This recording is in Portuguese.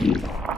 Bye.